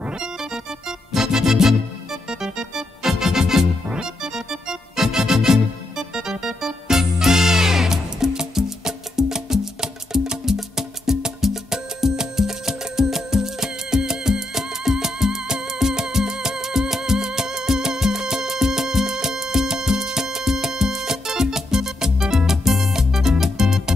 you